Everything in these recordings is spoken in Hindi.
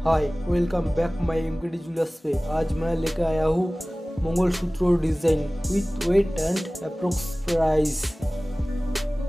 Hi welcome back my MKD jewellers पे आज मैं लेकर आया हूँ mangalsutra design with weight and approx price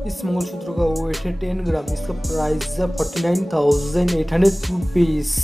इस मंगल सूत्र का वेट है टेन ग्राम इसका प्राइस है forty nine thousand eight hundred rupees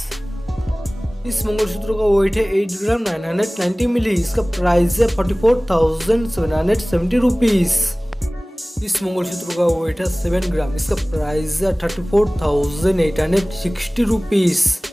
इस मंगल सूत्र का वेट है eight gram nine hundred ninety milli, इसका प्राइस है forty four thousand seven hundred seventy rupees इस मंगलसूत्र का वेट है सेवन ग्राम इसका प्राइस है thirty four thousand eight hundred sixty rupees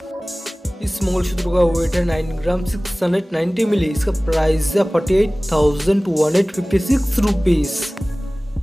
इस मंगलसूत्र का वेट है nine gram six hundred ninety milli इसका प्राइस है forty eight thousand two hundred fifty six rupees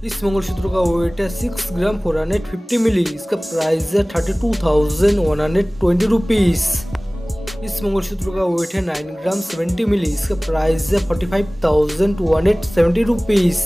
इस मंगलसूत्र का वेट है six gram four hundred fifty milli इसका प्राइस है thirty two thousand one hundred twenty rupees इस मंगलसूत्र का वेट है नाइन ग्राम सेवेंटी मिली इसका प्राइस है forty five thousand two hundred seventy rupees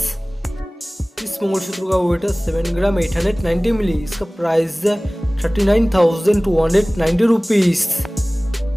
इस मंगलसूत्र का वेट है seven gram eight hundred ninety milli इसका प्राइस है thirty nine thousand two hundred ninety rupees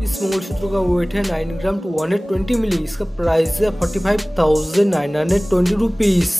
इस मंगल मंगलसूत्र का वेट है nine gram two hundred twenty milli इसका प्राइस है forty five thousand nine hundred twenty rupees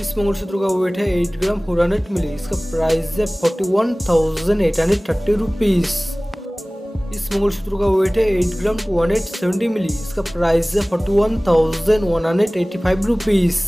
इस मंगलसूत्र का वेट है eight gram four hundred milli इसका प्राइस है forty one thousand eight hundred thirty rupees इस मंगलसूत्र का वेट है eight gram two hundred seventy milli इसका प्राइस है forty one thousand one hundred eighty five rupees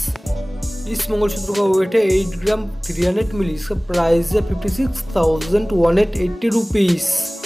इस मंगलसूत्र का वेट है eight gram three hundred milli इसका प्राइस है fifty six thousand two hundred eighty rupees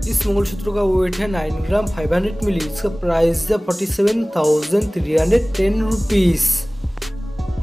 इस मंगलसूत्र का वेट है nine gram five hundred milli इसका प्राइस है forty seven thousand three hundred ten rupees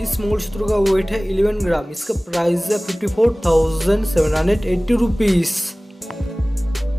इस मंगलसूत्र का वेट है इलेवन ग्राम इसका प्राइस है fifty four thousand seven hundred eighty rupees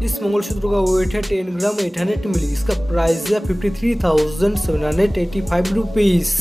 इस मंगलसूत्र का वेट है ten gram eight hundred milli इसका प्राइस है fifty three thousand seven hundred eighty five rupees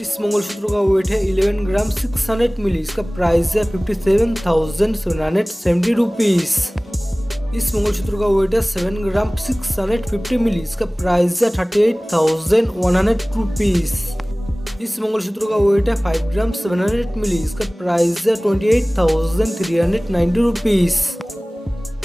इस मंगलसूत्र का वेट है eleven gram six hundred milli इसका प्राइस है फिफ्टी सेवन इस मंगलसूत्र का वेट है seven gram six hundred fifty milli इसका प्राइस है thirty eight thousand one hundred rupees इस मंगलसूत्र का वेट है five gram seven hundred milli इसका प्राइस है twenty eight thousand three hundred ninety rupees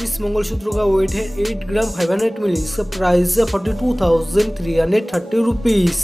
इस मंगलसूत्र का वेट है eight gram five hundred milli इसका प्राइस है forty two thousand three hundred thirty rupees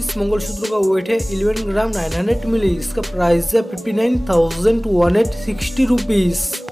इस मंगलसूत्र का वेट है eleven gram nine hundred milli इसका प्राइस है fifty nine thousand two hundred sixty rupees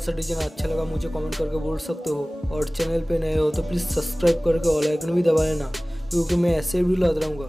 सा डिज़ाइन अच्छा लगा, मुझे कमेंट करके बोल सकते हो। और चैनल पे नए हो तो प्लीज़ सब्सक्राइब करके ऑल आइकन भी दबा लेना क्योंकि मैं ऐसे भी लाता रहूँगा।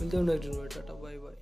मिलते हैं नेक्स्ट टाटा बाय बाय